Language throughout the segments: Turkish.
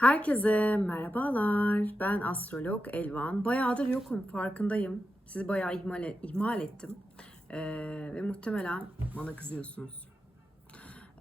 Herkese merhabalar. Ben astrolog Elvan. Bayağıdır yokum, farkındayım. Sizi bayağı ihmal, ihmal ettim. Ee, ve muhtemelen bana kızıyorsunuz.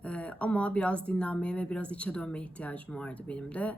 Ee, ama biraz dinlenmeye ve biraz içe dönmeye ihtiyacım vardı benim de.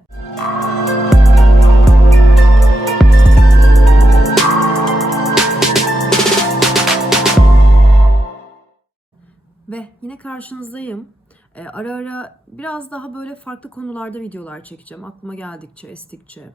Ve yine karşınızdayım. Ee, ara ara biraz daha böyle farklı konularda videolar çekeceğim. Aklıma geldikçe, estikçe.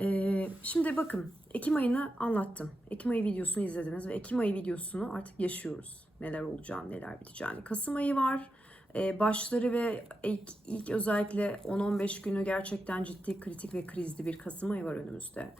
Ee, şimdi bakın Ekim ayını anlattım. Ekim ayı videosunu izlediniz ve Ekim ayı videosunu artık yaşıyoruz. Neler olacağını, neler biteceğini. Kasım ayı var. Ee, başları ve ilk, ilk özellikle 10-15 günü gerçekten ciddi, kritik ve krizli bir Kasım ayı var önümüzde.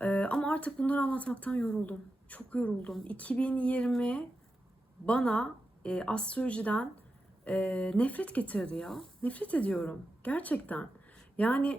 Ee, ama artık bunları anlatmaktan yoruldum. Çok yoruldum. 2020 bana e, astrolojiden e, nefret getirdi ya. Nefret ediyorum. Gerçekten. Yani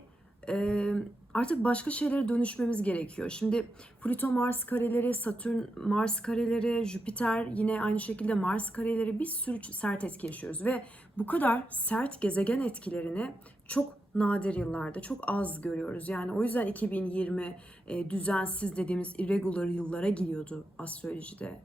e, artık başka şeylere dönüşmemiz gerekiyor. Şimdi Plüto Mars kareleri, Satürn Mars kareleri, Jüpiter yine aynı şekilde Mars kareleri bir sürü sert etki yaşıyoruz ve bu kadar sert gezegen etkilerini çok nadir yıllarda çok az görüyoruz. Yani o yüzden 2020 e, düzensiz dediğimiz irregular yıllara giriyordu astrolojide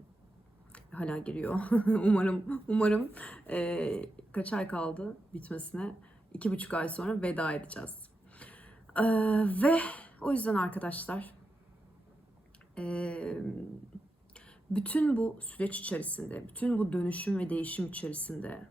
hala giriyor. umarım umarım e, kaç ay kaldı bitmesine? iki buçuk ay sonra veda edeceğiz. E, ve o yüzden arkadaşlar e, bütün bu süreç içerisinde, bütün bu dönüşüm ve değişim içerisinde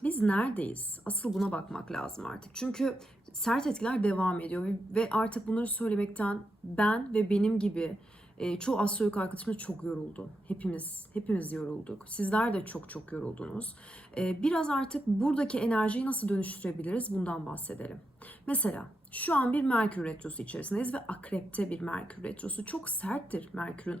biz neredeyiz? Asıl buna bakmak lazım artık. Çünkü sert etkiler devam ediyor ve artık bunları söylemekten ben ve benim gibi e, çoğu astrolog arkadaşımız çok yoruldu. Hepimiz, hepimiz yorulduk. Sizler de çok çok yoruldunuz. E, biraz artık buradaki enerjiyi nasıl dönüştürebiliriz bundan bahsedelim. Mesela şu an bir Merkür Retrosu içerisindeyiz ve Akrep'te bir Merkür Retrosu. Çok serttir Merkür'ün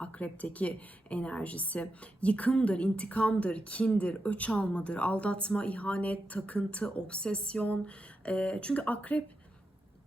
Akrep'teki enerjisi. Yıkımdır, intikamdır, kindir, öç almadır, aldatma, ihanet, takıntı, obsesyon. E, çünkü Akrep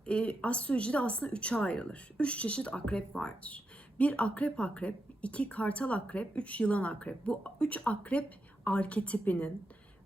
e, astrolojide aslında üçe ayrılır. Üç çeşit akrep vardır. Bir akrep akrep, iki kartal akrep, üç yılan akrep. Bu üç akrep arketipinin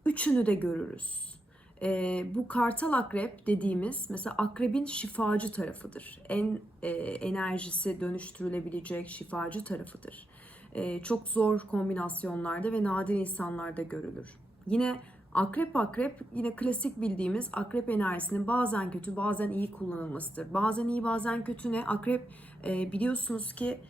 üçünü de görürüz. Ee, bu kartal akrep dediğimiz mesela akrebin şifacı tarafıdır. En e, enerjisi dönüştürülebilecek şifacı tarafıdır. E, çok zor kombinasyonlarda ve nadir insanlarda görülür. Yine Akrep akrep yine klasik bildiğimiz akrep enerjisinin bazen kötü bazen iyi kullanılmasıdır. Bazen iyi bazen kötü ne? Akrep e, biliyorsunuz ki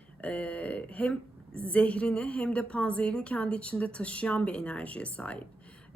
e, hem zehrini hem de panzehirini kendi içinde taşıyan bir enerjiye sahip.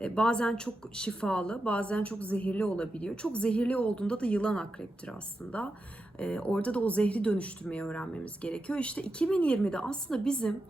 E, bazen çok şifalı bazen çok zehirli olabiliyor. Çok zehirli olduğunda da yılan akreptir aslında. E, orada da o zehri dönüştürmeyi öğrenmemiz gerekiyor. İşte 2020'de aslında bizim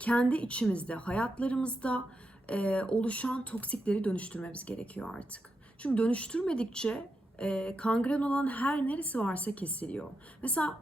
kendi içimizde, hayatlarımızda e, oluşan toksikleri dönüştürmemiz gerekiyor artık. Çünkü dönüştürmedikçe e, kangren olan her neresi varsa kesiliyor. Mesela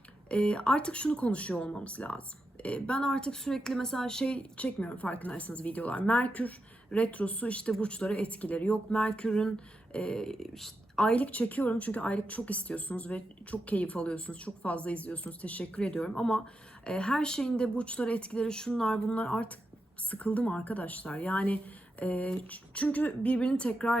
e, artık şunu konuşuyor olmamız lazım. E, ben artık sürekli mesela şey çekmiyorum farkındaysanız videolar. Merkür retrosu işte burçlara etkileri yok. Merkür'ün e, işte aylık çekiyorum çünkü aylık çok istiyorsunuz ve çok keyif alıyorsunuz. Çok fazla izliyorsunuz. Teşekkür ediyorum ama e, her şeyin de burçlara etkileri şunlar bunlar artık sıkıldım arkadaşlar. Yani e, çünkü birbirini tekrar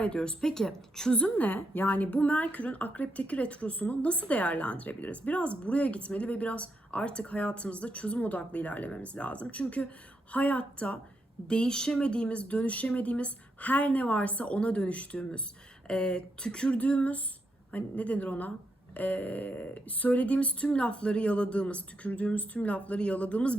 ediyoruz. Peki çözüm ne? Yani bu Merkür'ün akrepteki retrosunu nasıl değerlendirebiliriz? Biraz buraya gitmeli ve biraz artık hayatımızda çözüm odaklı ilerlememiz lazım. Çünkü hayatta değişemediğimiz, dönüşemediğimiz her ne varsa ona dönüştüğümüz, e, tükürdüğümüz, hani ne denir ona? Ee, söylediğimiz tüm lafları yaladığımız, tükürdüğümüz tüm lafları yaladığımız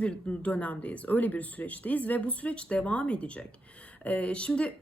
bir dönemdeyiz. Öyle bir süreçteyiz ve bu süreç devam edecek. Ee, şimdi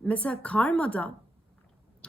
mesela karmada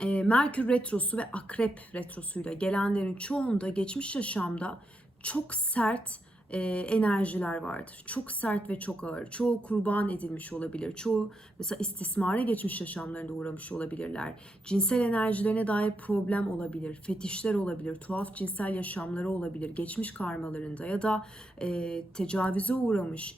e, Merkür retrosu ve Akrep retrosuyla gelenlerin çoğunda geçmiş yaşamda çok sert e, enerjiler vardır. Çok sert ve çok ağır. Çoğu kurban edilmiş olabilir. Çoğu mesela istismara geçmiş yaşamlarında uğramış olabilirler. Cinsel enerjilerine dair problem olabilir. Fetişler olabilir. Tuhaf cinsel yaşamları olabilir. Geçmiş karmalarında ya da e, tecavüze uğramış,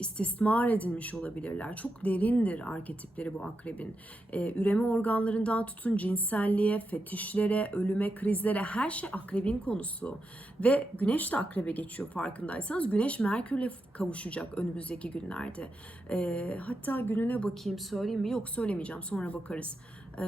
istismar edilmiş olabilirler. Çok derindir arketipleri bu akrebin. E, üreme organlarından tutun cinselliğe, fetişlere, ölüme, krizlere her şey akrebin konusu. Ve güneş de akrebe geçiyor farkındaysanız. Güneş Merkür'le kavuşacak önümüzdeki günlerde. E, hatta gününe bakayım söyleyeyim mi? Yok söylemeyeceğim sonra bakarız. E,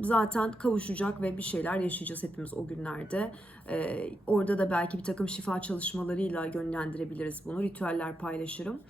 zaten kavuşacak ve bir şeyler yaşayacağız hepimiz o günlerde. Ee, orada da belki bir takım şifa çalışmalarıyla yönlendirebiliriz bunu. Ritüeller paylaşırım.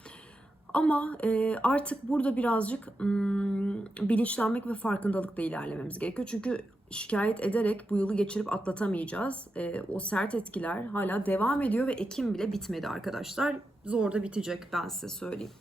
Ama e, artık burada birazcık hmm, bilinçlenmek ve farkındalıkla ilerlememiz gerekiyor. Çünkü şikayet ederek bu yılı geçirip atlatamayacağız. E, o sert etkiler hala devam ediyor ve Ekim bile bitmedi arkadaşlar. Zor da bitecek ben size söyleyeyim.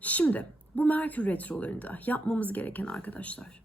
Şimdi bu Merkür retrolarında yapmamız gereken arkadaşlar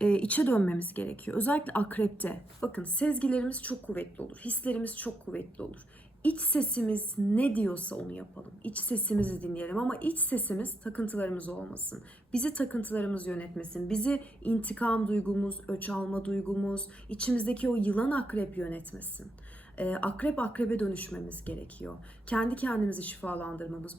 e, içe dönmemiz gerekiyor. Özellikle akrepte. Bakın sezgilerimiz çok kuvvetli olur. Hislerimiz çok kuvvetli olur. İç sesimiz ne diyorsa onu yapalım. İç sesimizi dinleyelim ama iç sesimiz takıntılarımız olmasın. Bizi takıntılarımız yönetmesin. Bizi intikam duygumuz, öç alma duygumuz, içimizdeki o yılan akrep yönetmesin. Ee, akrep akrebe dönüşmemiz gerekiyor. Kendi kendimizi şifalandırmamız,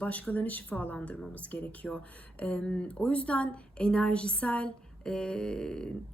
başkalarını şifalandırmamız gerekiyor. Ee, o yüzden enerjisel e,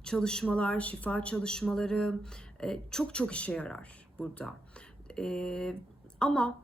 çalışmalar, şifa çalışmaları e, çok çok işe yarar burada. E, ama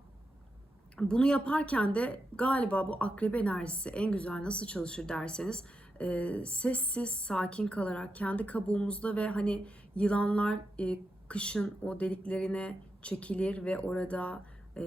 bunu yaparken de galiba bu akrep enerjisi en güzel nasıl çalışır derseniz e, sessiz, sakin kalarak kendi kabuğumuzda ve hani yılanlar e, kışın o deliklerine çekilir ve orada e,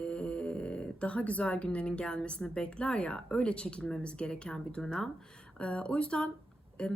daha güzel günlerin gelmesini bekler ya öyle çekilmemiz gereken bir dönem. E, o yüzden e,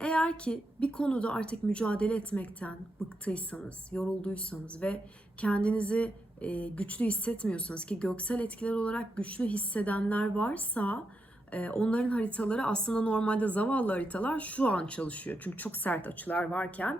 eğer ki bir konuda artık mücadele etmekten bıktıysanız, yorulduysanız ve kendinizi e, güçlü hissetmiyorsanız ki göksel etkiler olarak güçlü hissedenler varsa e, onların haritaları aslında normalde zavallı haritalar şu an çalışıyor. Çünkü çok sert açılar varken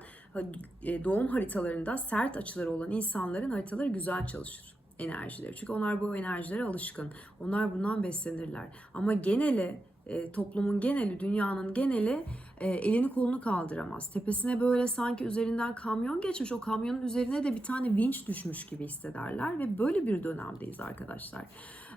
e, doğum haritalarında sert açıları olan insanların haritaları güzel çalışır enerjileri. Çünkü onlar bu enerjilere alışkın. Onlar bundan beslenirler. Ama genele e, toplumun geneli, dünyanın geneli e, elini kolunu kaldıramaz. Tepesine böyle sanki üzerinden kamyon geçmiş, o kamyonun üzerine de bir tane vinç düşmüş gibi hissederler ve böyle bir dönemdeyiz arkadaşlar.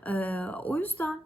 E, o yüzden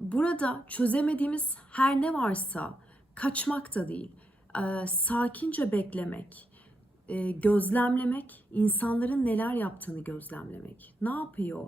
burada çözemediğimiz her ne varsa kaçmak da değil, e, sakince beklemek, e, gözlemlemek, insanların neler yaptığını gözlemlemek. Ne yapıyor?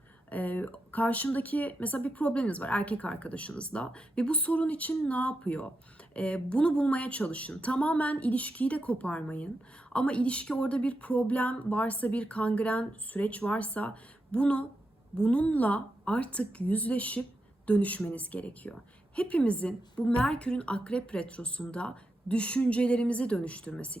Ee, karşımdaki mesela bir probleminiz var erkek arkadaşınızla ve bu sorun için ne yapıyor? Ee, bunu bulmaya çalışın. Tamamen ilişkiyi de koparmayın. Ama ilişki orada bir problem varsa, bir kangren süreç varsa bunu bununla artık yüzleşip dönüşmeniz gerekiyor. Hepimizin bu Merkür'ün Akrep retrosunda düşüncelerimizi dönüştürmesi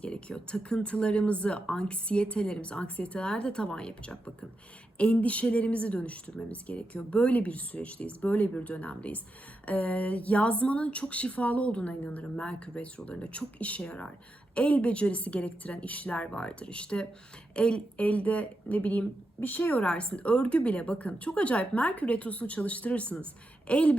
gerekiyor. Takıntılarımızı, anksiyetelerimizi, anksiyeteler de tavan yapacak bakın. Endişelerimizi dönüştürmemiz gerekiyor. Böyle bir süreçteyiz, böyle bir dönemdeyiz. Ee, yazmanın çok şifalı olduğuna inanırım Merkür retrolarında. Çok işe yarar. El becerisi gerektiren işler vardır. İşte el elde ne bileyim bir şey örersiniz. Örgü bile bakın çok acayip Merkür retrosunu çalıştırırsınız. El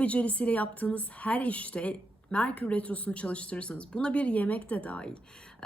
becerisiyle yaptığınız her işte Merkür Retrosu'nu çalıştırırsınız. Buna bir yemek de dahil,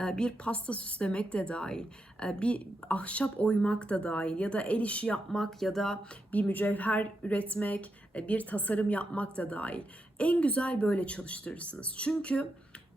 e, bir pasta süslemek de dahil, e, bir ahşap oymak da dahil ya da el işi yapmak ya da bir mücevher üretmek, e, bir tasarım yapmak da dahil. En güzel böyle çalıştırırsınız. Çünkü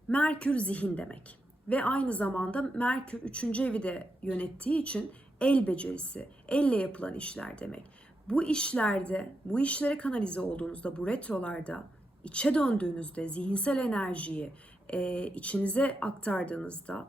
Merkür zihin demek ve aynı zamanda Merkür 3. evi de yönettiği için el becerisi, elle yapılan işler demek. Bu işlerde, bu işlere kanalize olduğunuzda, bu retrolarda içe döndüğünüzde, zihinsel enerjiyi e, içinize aktardığınızda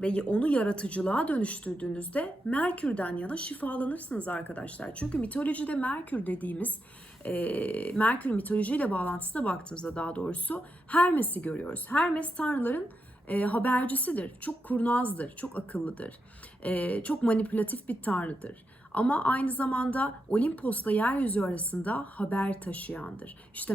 ve onu yaratıcılığa dönüştürdüğünüzde Merkür'den yana şifalanırsınız arkadaşlar. Çünkü mitolojide Merkür dediğimiz e, Merkür mitolojiyle bağlantısına baktığımızda daha doğrusu Hermes'i görüyoruz. Hermes tanrıların e, habercisidir. Çok kurnazdır, çok akıllıdır. E, çok manipülatif bir tanrıdır. Ama aynı zamanda Olimpos'la yeryüzü arasında haber taşıyandır. İşte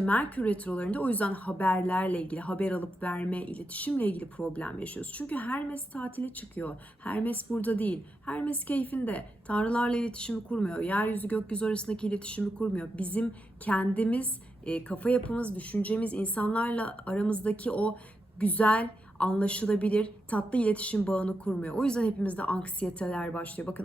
Merkür retrolarında o yüzden haberlerle ilgili, haber alıp verme, iletişimle ilgili problem yaşıyoruz. Çünkü Hermes tatile çıkıyor. Hermes burada değil. Hermes keyfinde. Tanrılarla iletişimi kurmuyor. Yeryüzü gökyüzü arasındaki iletişimi kurmuyor. Bizim kendimiz, e, kafa yapımız, düşüncemiz, insanlarla aramızdaki o güzel anlaşılabilir, tatlı iletişim bağını kurmuyor. O yüzden hepimizde anksiyeteler başlıyor. Bakın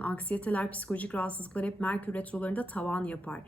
anksiyeteler, psikolojik rahatsızlıklar hep Merkür retrolarında tavan yapar.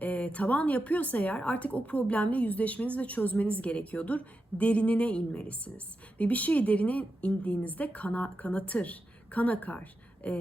E, tavan yapıyorsa eğer artık o problemle yüzleşmeniz ve çözmeniz gerekiyordur. Derinine inmelisiniz. Ve bir şeyi derine indiğinizde kana, kanatır, kan akar. E,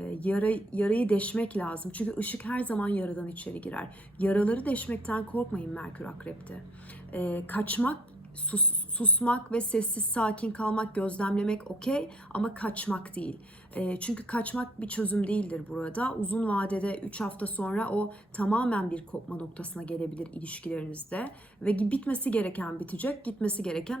yara, yarayı deşmek lazım. Çünkü ışık her zaman yaradan içeri girer. Yaraları deşmekten korkmayın Merkür Akrep'te. E, kaçmak sus- susmak ve sessiz sakin kalmak, gözlemlemek okey ama kaçmak değil. E, çünkü kaçmak bir çözüm değildir burada. Uzun vadede 3 hafta sonra o tamamen bir kopma noktasına gelebilir ilişkilerinizde ve bitmesi gereken bitecek, gitmesi gereken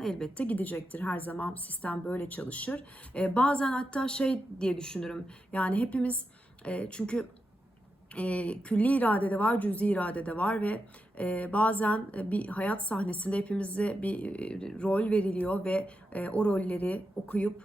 elbette gidecektir. Her zaman sistem böyle çalışır. E, bazen hatta şey diye düşünürüm. Yani hepimiz e, çünkü e, külli iradede var, cüzi iradede var ve bazen bir hayat sahnesinde hepimize bir e, rol veriliyor ve e, o rolleri okuyup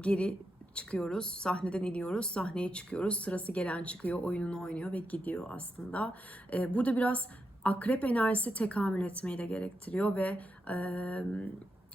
geri çıkıyoruz. Sahneden iniyoruz, sahneye çıkıyoruz. Sırası gelen çıkıyor, oyununu oynuyor ve gidiyor aslında. E, burada biraz akrep enerjisi tekamül etmeyi de gerektiriyor ve e,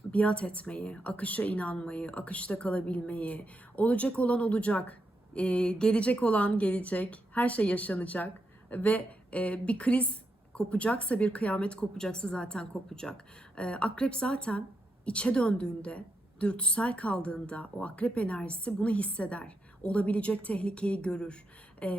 biat etmeyi, akışa inanmayı, akışta kalabilmeyi, olacak olan olacak, e, gelecek olan gelecek, her şey yaşanacak ve e, bir kriz kopacaksa, bir kıyamet kopacaksa zaten kopacak. E, akrep zaten içe döndüğünde, dürtüsel kaldığında o akrep enerjisi bunu hisseder. Olabilecek tehlikeyi görür E,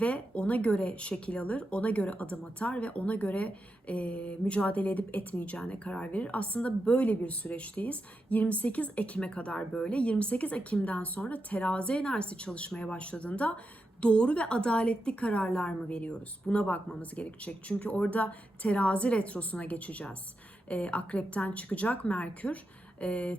ve ona göre şekil alır, ona göre adım atar ve ona göre e, mücadele edip etmeyeceğine karar verir. Aslında böyle bir süreçteyiz. 28 Ekim'e kadar böyle. 28 Ekim'den sonra terazi enerjisi çalışmaya başladığında doğru ve adaletli kararlar mı veriyoruz? Buna bakmamız gerekecek. Çünkü orada terazi retrosuna geçeceğiz. E, akrepten çıkacak Merkür e,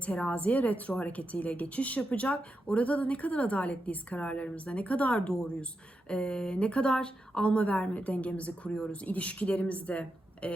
teraziye retro hareketiyle geçiş yapacak. Orada da ne kadar adaletliyiz kararlarımızda, ne kadar doğruyuz, e, ne kadar alma verme dengemizi kuruyoruz ilişkilerimizde. E,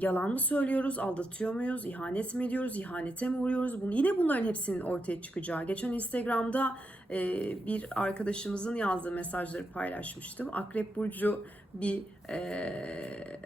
yalan mı söylüyoruz, aldatıyor muyuz, ihanet mi ediyoruz, ihanete mi uğruyoruz? Bunu, yine bunların hepsinin ortaya çıkacağı. Geçen Instagram'da e, bir arkadaşımızın yazdığı mesajları paylaşmıştım. Akrep Burcu bir e,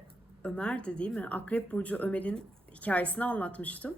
Ömer'di değil mi? Akrep Burcu Ömer'in hikayesini anlatmıştım.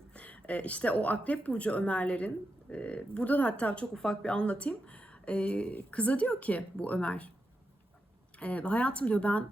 E, işte o Akrep Burcu Ömerlerin, e, burada da hatta çok ufak bir anlatayım. E, kıza diyor ki bu Ömer, e, hayatım diyor ben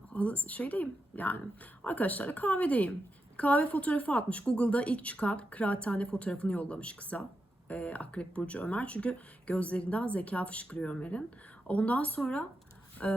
şeydeyim yani arkadaşlarla kahvedeyim. Kahve fotoğrafı atmış. Google'da ilk çıkan kıraathane fotoğrafını yollamış kıza. E, Akrep Burcu Ömer. Çünkü gözlerinden zeka fışkırıyor Ömer'in. Ondan sonra e,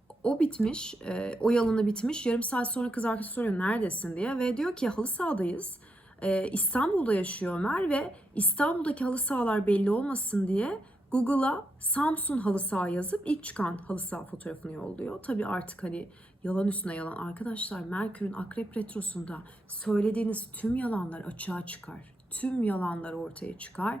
o bitmiş. E, o yalanı bitmiş. Yarım saat sonra kız arkadaşı soruyor neredesin diye. Ve diyor ki halı sahadayız. E, İstanbul'da yaşıyor Ömer ve İstanbul'daki halı sahalar belli olmasın diye Google'a Samsun halı saha yazıp ilk çıkan halı saha fotoğrafını yolluyor. Tabii artık hani yalan üstüne yalan. Arkadaşlar Merkür'ün akrep retrosunda söylediğiniz tüm yalanlar açığa çıkar. Tüm yalanlar ortaya çıkar.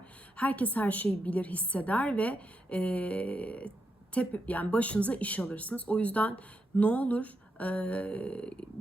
Herkes her şeyi bilir, hisseder ve e, tep yani başınıza iş alırsınız. O yüzden ne olur e,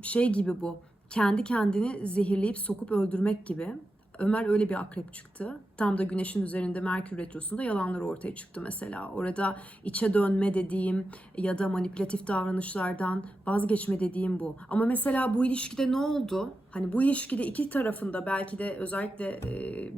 şey gibi bu. Kendi kendini zehirleyip sokup öldürmek gibi. Ömer öyle bir akrep çıktı. Tam da güneşin üzerinde Merkür Retrosu'nda yalanlar ortaya çıktı mesela. Orada içe dönme dediğim ya da manipülatif davranışlardan vazgeçme dediğim bu. Ama mesela bu ilişkide ne oldu? Hani bu ilişkide iki tarafında belki de özellikle e,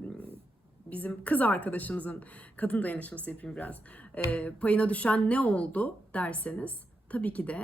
bizim kız arkadaşımızın kadın dayanışması yapayım biraz. E, payına düşen ne oldu derseniz tabii ki de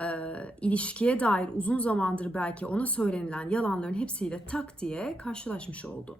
e, ilişkiye dair uzun zamandır belki ona söylenilen yalanların hepsiyle tak diye karşılaşmış oldu.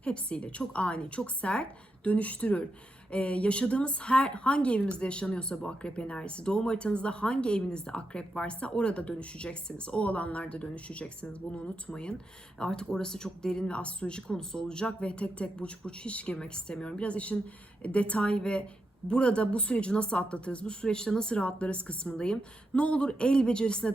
Hepsiyle çok ani, çok sert dönüştürür. Ee, yaşadığımız her hangi evimizde yaşanıyorsa bu akrep enerjisi, doğum haritanızda hangi evinizde akrep varsa orada dönüşeceksiniz. O alanlarda dönüşeceksiniz. Bunu unutmayın. Artık orası çok derin ve astroloji konusu olacak ve tek tek burç burç hiç girmek istemiyorum. Biraz işin detay ve burada bu süreci nasıl atlatırız, bu süreçte nasıl rahatlarız kısmındayım. Ne olur el becerisine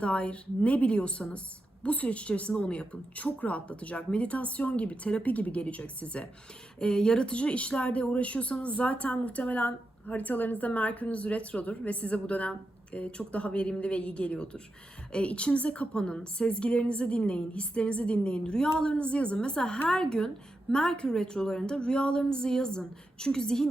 dair ne biliyorsanız bu süreç içerisinde onu yapın. Çok rahatlatacak. Meditasyon gibi, terapi gibi gelecek size. Ee, yaratıcı işlerde uğraşıyorsanız zaten muhtemelen haritalarınızda Merkür'ünüz retrodur ve size bu dönem e, çok daha verimli ve iyi geliyordur. E, içinize kapanın, sezgilerinizi dinleyin, hislerinizi dinleyin, rüyalarınızı yazın. Mesela her gün Merkür retrolarında rüyalarınızı yazın. Çünkü zihin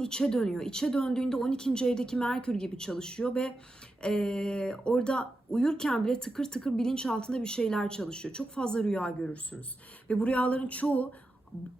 içe dönüyor. İçe döndüğünde 12. evdeki Merkür gibi çalışıyor ve e, orada uyurken bile tıkır tıkır bilinç altında bir şeyler çalışıyor. Çok fazla rüya görürsünüz. Ve bu rüyaların çoğu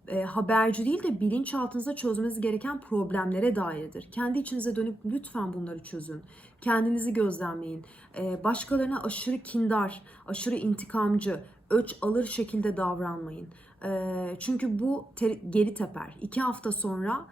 e, haberci değil de bilinçaltınızda çözmeniz gereken problemlere dairdir. Kendi içinize dönüp lütfen bunları çözün. Kendinizi gözlemleyin. E, başkalarına aşırı kindar, aşırı intikamcı, öç alır şekilde davranmayın. E, çünkü bu te- geri teper. İki hafta sonra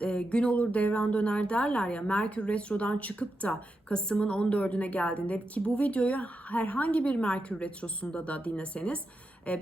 e, gün olur devran döner derler ya Merkür Retro'dan çıkıp da Kasım'ın 14'üne geldiğinde ki bu videoyu herhangi bir Merkür Retrosu'nda da dinleseniz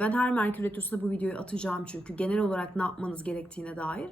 ben her Merkür Retrosu'nda bu videoyu atacağım çünkü genel olarak ne yapmanız gerektiğine dair.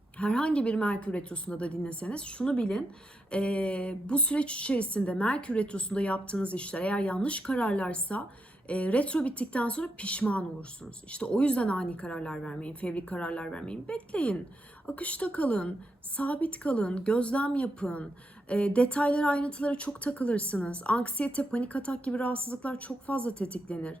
Herhangi bir Merkür Retrosu'nda da dinleseniz şunu bilin. e, bu süreç içerisinde Merkür Retrosu'nda yaptığınız işler eğer yanlış kararlarsa e, retro bittikten sonra pişman olursunuz. İşte o yüzden ani kararlar vermeyin, fevri kararlar vermeyin. Bekleyin, akışta kalın, sabit kalın, gözlem yapın. E, detaylara, ayrıntılara çok takılırsınız. Anksiyete, panik atak gibi rahatsızlıklar çok fazla tetiklenir.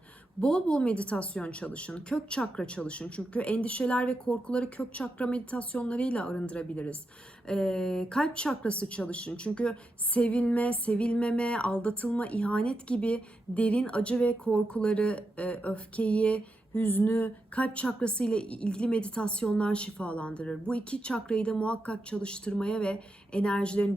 Bol bol meditasyon çalışın, kök çakra çalışın. Çünkü endişeler ve korkuları kök çakra meditasyonlarıyla arındırabiliriz. Ee, kalp çakrası çalışın. Çünkü sevilme, sevilmeme, aldatılma, ihanet gibi derin acı ve korkuları, e, öfkeyi, hüznü, kalp çakrası ile ilgili meditasyonlar şifalandırır. Bu iki çakrayı da muhakkak çalıştırmaya ve enerjilerini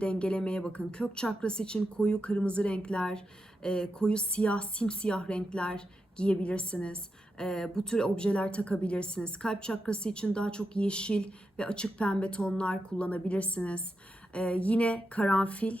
dengelemeye bakın. Kök çakrası için koyu kırmızı renkler, e, koyu siyah, simsiyah renkler giyebilirsiniz. E, bu tür objeler takabilirsiniz. Kalp çakrası için daha çok yeşil ve açık pembe tonlar kullanabilirsiniz. E, yine karanfil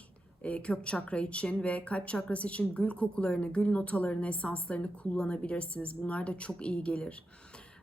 kök çakra için ve kalp çakrası için gül kokularını, gül notalarını, esanslarını kullanabilirsiniz. Bunlar da çok iyi gelir.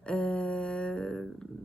Ee,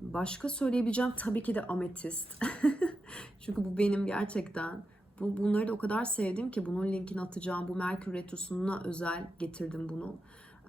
başka söyleyebileceğim tabii ki de ametist. Çünkü bu benim gerçekten bu bunları da o kadar sevdim ki bunun linkini atacağım. Bu Merkür Retrosu'na özel getirdim bunu.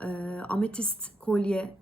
Ee, ametist kolye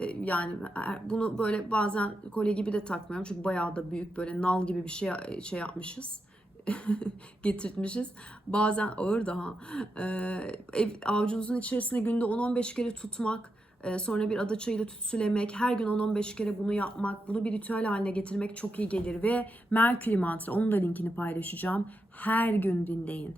e, yani er- bunu böyle bazen kolye gibi de takmıyorum çünkü bayağı da büyük böyle nal gibi bir şey şey yapmışız getirtmişiz. Bazen ağır daha. Ee, ev, avucunuzun içerisinde günde 10-15 kere tutmak, e, sonra bir adaçayıyla tütsülemek, her gün 10-15 kere bunu yapmak, bunu bir ritüel haline getirmek çok iyi gelir. Ve Merkür mantra, onun da linkini paylaşacağım. Her gün dinleyin.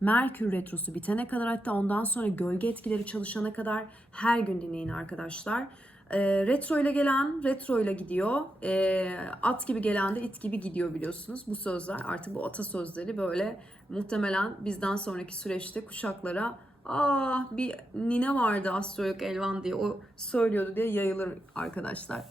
Merkür retrosu bitene kadar hatta ondan sonra gölge etkileri çalışana kadar her gün dinleyin arkadaşlar. E, retro ile gelen retro ile gidiyor. E, at gibi gelen de it gibi gidiyor biliyorsunuz. Bu sözler artık bu atasözleri böyle muhtemelen bizden sonraki süreçte kuşaklara ah bir nine vardı astrolog Elvan diye o söylüyordu diye yayılır arkadaşlar.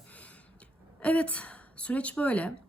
Evet süreç böyle.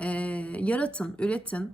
E, yaratın, üretin.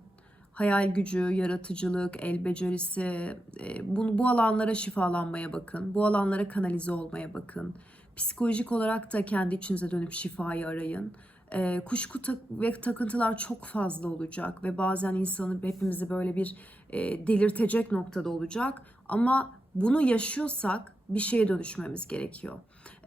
Hayal gücü, yaratıcılık, el becerisi, e, bu, bu alanlara şifalanmaya bakın. Bu alanlara kanalize olmaya bakın. Psikolojik olarak da kendi içinize dönüp şifayı arayın. E, kuşku tak- ve takıntılar çok fazla olacak ve bazen insanı hepimizi böyle bir e, delirtecek noktada olacak. Ama bunu yaşıyorsak bir şeye dönüşmemiz gerekiyor.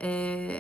E,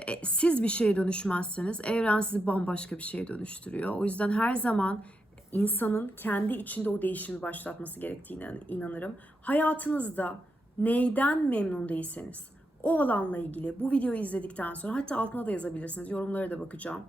e, siz bir şeye dönüşmezseniz evren sizi bambaşka bir şeye dönüştürüyor. O yüzden her zaman insanın kendi içinde o değişimi başlatması gerektiğine inanırım. Hayatınızda neyden memnun değilseniz o alanla ilgili bu videoyu izledikten sonra hatta altına da yazabilirsiniz yorumlara da bakacağım.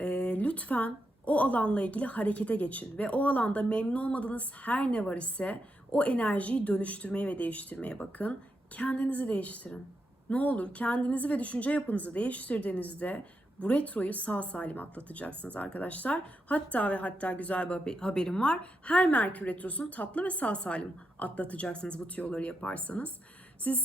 Ee, lütfen o alanla ilgili harekete geçin ve o alanda memnun olmadığınız her ne var ise o enerjiyi dönüştürmeye ve değiştirmeye bakın. Kendinizi değiştirin. Ne olur kendinizi ve düşünce yapınızı değiştirdiğinizde bu retroyu sağ salim atlatacaksınız arkadaşlar. Hatta ve hatta güzel bir haber- haberim var. Her Merkür Retrosu'nu tatlı ve sağ salim atlatacaksınız bu tüyoları yaparsanız. Sizi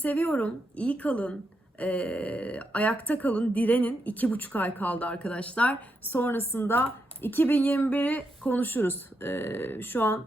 seviyorum. İyi kalın. Ee, ayakta kalın. Direnin. iki buçuk ay kaldı arkadaşlar. Sonrasında 2021'i konuşuruz. Ee, şu an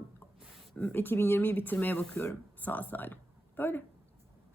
2020'yi bitirmeye bakıyorum. Sağ salim. Böyle.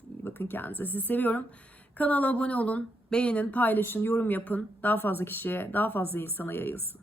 İyi bakın kendinize. Sizi seviyorum. Kanala abone olun. Beğenin, paylaşın, yorum yapın. Daha fazla kişiye, daha fazla insana yayılsın.